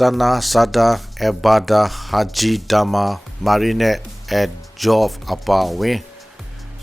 ဆာနာဆာဒါအဘာဒါဟာဂျီဒါမာမာရီနက်အက်ဂျော့ဖ်အပါဝင်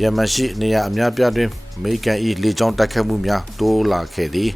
ယမန်ရှိနေရအများပြားတွင်အမေရိကန်၏လေကြောင်းတိုက်ခတ်မှုများတိုးလာခဲ့သည်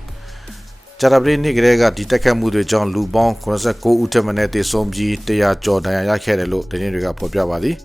ဂျာရဘရီနေ့ကလေးကဒီတိုက်ခတ်မှုတွေကြောင့်လူပေါင်း89ဦးထက်မနည်းသေဆုံးပြီး100ကျော်ဒဏ်ရာရခဲ့တယ်လို့သတင်းတွေကဖော်ပြပါသည်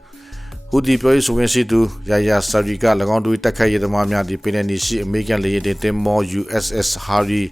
ဟူဒီပြောရေးဆိုခွင့်ရှိသူယာယာဆာရီက၎င်းတို့တိုက်ခတ်ရေးသမားများဒီပင်လယ်နီရှိအမေရိကန်လေယာဉ်တင်မော USS Harry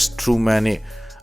S Truman နဲ့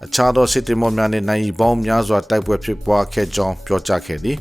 အခြားသောစစ်တင်မောများနဲ့နိုင်ပေါင်းများစွာတိုက်ပွဲဖြစ်ပွားခဲ့ကြောင်းပြောကြားခဲ့သည်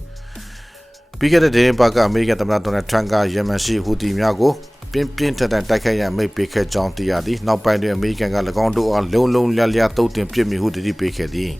ပြီးခဲ့တဲ့ဒေသဘက်ကအမေရိကန်သမ္မတဒေါ်နယ်ထရန့်ကယမန်ရှိဟူဒီများကိုပြင်းပြင်းထန်ထန်တိုက်ခိုက်ရန်မိတ်ပေးခဲ့ကြောင်းသိရသည်နောက်ပိုင်းတွင်အမေရိကန်က၎င်းတို့အားလုံလုံလျားလျားတုတ်တင်ပြစ်မိဟုတတိပေးခဲ့သည်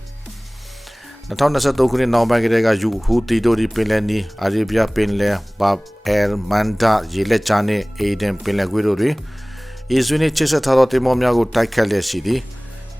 2023ခုနှစ်နောက်ပိုင်းကတည်းကယူဟူတီတို့ဒီပင်လယ်နီအာရေဗျပင်လယ်ဘာအဲမန်ဒါရေလက်ချာနှင့်အေဒင်ပင်လယ်ကွေးတို့တွင်အစ္စရေးနှင့်ချစ်ဆက်ထားသောတင်မောများကိုတိုက်ခတ်လျက်ရှိသည်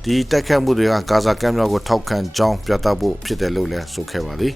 ဒီတိုက်ခတ်မှုတွေကဂါဇာကမ်းမြောင်ကိုထောက်ခံကြောင်းပြသဖို့ဖြစ်တယ်လို့လည်းဆိုခဲ့ပါသည်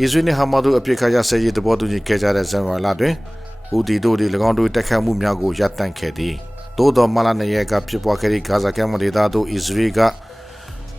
အစ္စရေးနှင့်ဟာမတ်တို့အပြစ်ခါရဆဲရေးတဘောတူညီခဲ့ကြတဲ့ဇန်နဝါရီလတွင်ဟူတီတို့ဒီ၎င်းတို့တိုက်ခတ်မှုများကိုရပ်တန့်ခဲ့သည်သို့တော်မလာနေရကဖြစ်ပွားခဲ့သည့်ဂါဇာကမ်းမြောင်ဒေသသို့အစ္စရေးက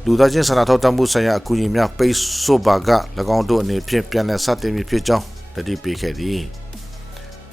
လူသားချင်းစာနာထောက်ထားမှုဆိုင်ရာအကူအညီများပိတ်ဆို့ပါက၎င်းတို့အနေဖြင့်ပြန်လည်စတင်ပြီးဖြစ်ကြောင်းတတိပေးခဲ့သည်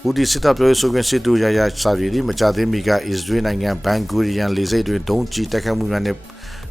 ဟူဒီစစ်တပ်ပြောရေးဆိုခွင့်စစ်တူရရစာရီဒီမကြသေးမီကအစ္စရေးနိုင်ငံဘန်ဂူရီယန်လေဆိပ်တွင်ဒုံးကျည်တိုက်ခိုက်မှုများနဲ့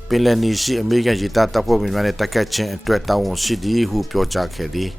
ပင်လယ်နီရှိအမေရိကန်ရေတပ်တပ်ဖွဲ့ဝင်များနဲ့တိုက်ခိုက်ခြင်းအတွက်တာဝန်ရှိသည်ဟုပြောကြားခဲ့သည်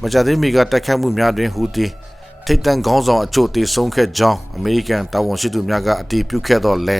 မကြသေးမီကတိုက်ခိုက်မှုများတွင်ဟူဒီထိတ်တန့်ခေါင်းဆောင်အချို့တည်ဆုံးခဲ့ကြောင်းအမေရိကန်တာဝန်ရှိသူများကအတည်ပြုခဲ့တော့လဲ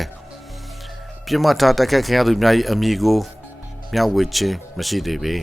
ပြစ်မှတ်ထားတိုက်ခိုက်ခံရသူများ၏အမည်ကိုမျှဝေခြင်းမရှိသေးပေ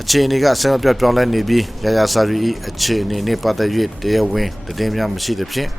အခြေအနေကဆင်မပြတ်ပြောင်းလဲနေပြီးရာယာစာရီ၏အခြေအနေနှင့်ပတ်သက်၍တရားဝင်သတင်းများမရှိသဖြင့်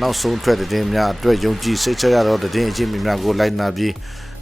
နောက်ဆုံးထွက်သတင်းများအတွက်ယုံကြည်စိတ်ချရသောသတင်းအချင်းများကိုလိုက်နာပြီး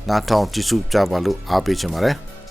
နားထောင်ကြည့်ရှုကြပါလို့အားပေးချင်ပါတယ်။